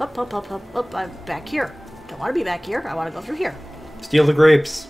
Up, up, up, up, up. I'm back here. Don't want to be back here. I want to go through here. Steal the grapes.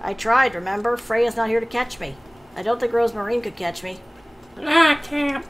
I tried, remember? Freya's not here to catch me. I don't think Rozenmarine could catch me. Ah, I can't.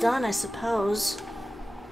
Done, I suppose.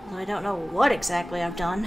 Although I don't know what exactly I've done.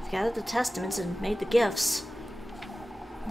I've gathered the testaments and made the gifts.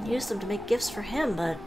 Used them to make gifts for him, but...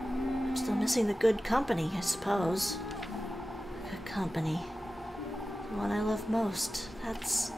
I'm still missing the good company, I suppose. Good company. The one I love most. That's...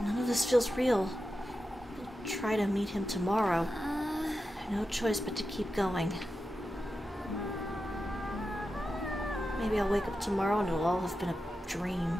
None of this feels real. I'll try to meet him tomorrow. I have no choice but to keep going. Maybe I'll wake up tomorrow and it'll all have been a dream.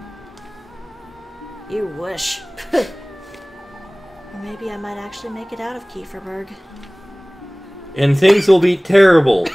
You wish. or maybe I might actually make it out of Kieferberg. And things will be terrible.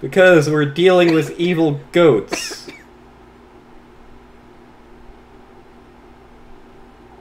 Because we're dealing with evil goats.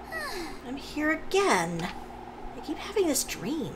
I'm here again. I keep having this dream.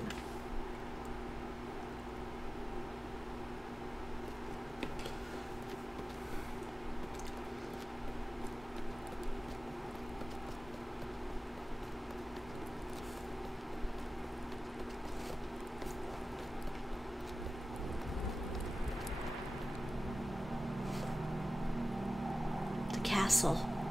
The castle.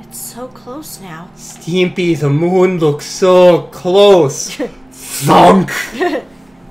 It's so close now. Steampy, the moon looks so close. Thunk! If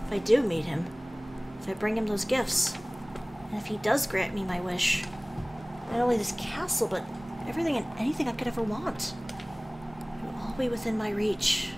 I do meet him, if I bring him those gifts, and if he does grant me my wish, not only this castle, but everything and anything I could ever want, it will all be within my reach.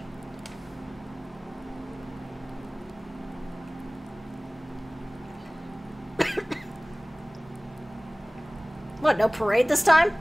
what, no parade this time?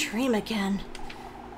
Dream again.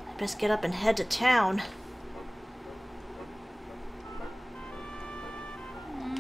I best get up and head to town.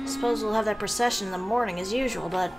Suppose we'll have that procession in the morning as usual, but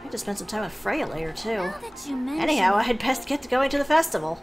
I need to spend some time with Freya later too. Now that you mention Anyhow, I'd best get to going to the festival.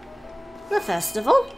The festival?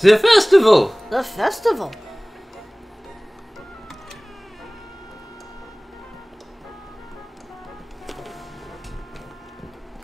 The festival! The festival.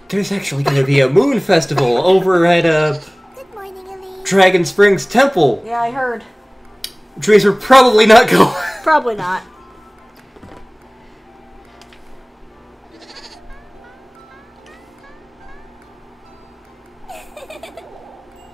There's actually gonna be a moon festival over at uh, Good morning, Elise. Dragon Springs Temple. Yeah, I heard. Which means we're probably not going. Probably not.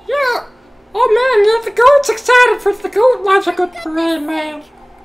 Yeah. Oh man, yeah, the goat's excited for the goat loves a good parade, man.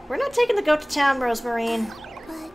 We're not taking the goat to town, Rozenmarine. But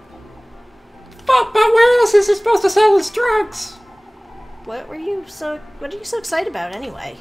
But, but where else is he supposed to sell his drugs? What were you so what are you so excited about anyway?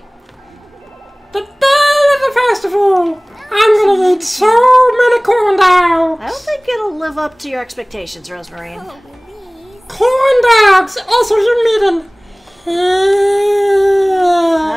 The day of the festival! I'm gonna eat so many corn dogs! I don't think it'll live up to your expectations, Rozenmarine. oh, Elise. Corn dogs! Also, you're meeting.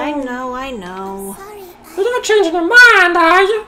I know, I know. Sorry. You're not changing your mind, are you?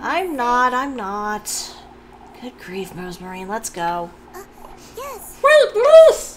I'm not, I'm not. Good grief, Rozenmarine, let's go. Uh, yes. Wait, Lise!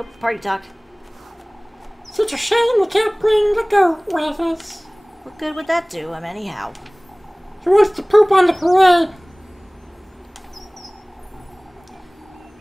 Oh, party talk. Such a shame we can't bring the goat with us. What good would that do him, anyhow? He wants to poop on the parade.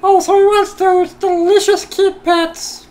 Also, he wants those delicious kid pets.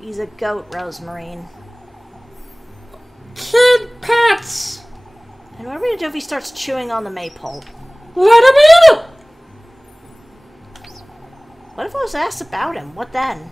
He's a goat, Rozenmarine. Kid pets! And what are we gonna do if he starts chewing on the maypole? Let him eat it! What if I was asked about him? What then?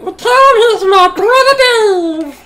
Well, tell him he's my brother Dave!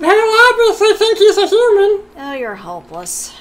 They'll obviously think he's a human. Oh, you're hopeless.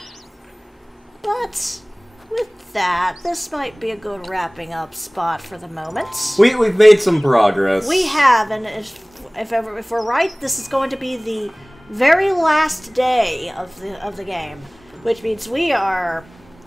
But with that, this might be a good wrapping up spot for the moment. We we've made some progress. We have, and if if, ever, if we're right, this is going to be the very last day of the of the game, which means we are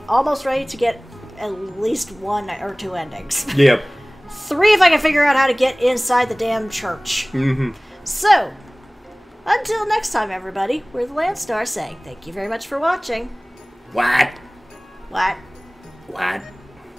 almost ready to get at least one or two endings. Yep. Three if I can figure out how to get inside the damn church. Mm-hmm. So, until next time, everybody, we're the Lanstar saying thank you very much for watching. What? What? What?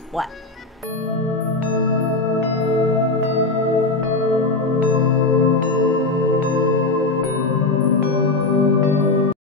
What?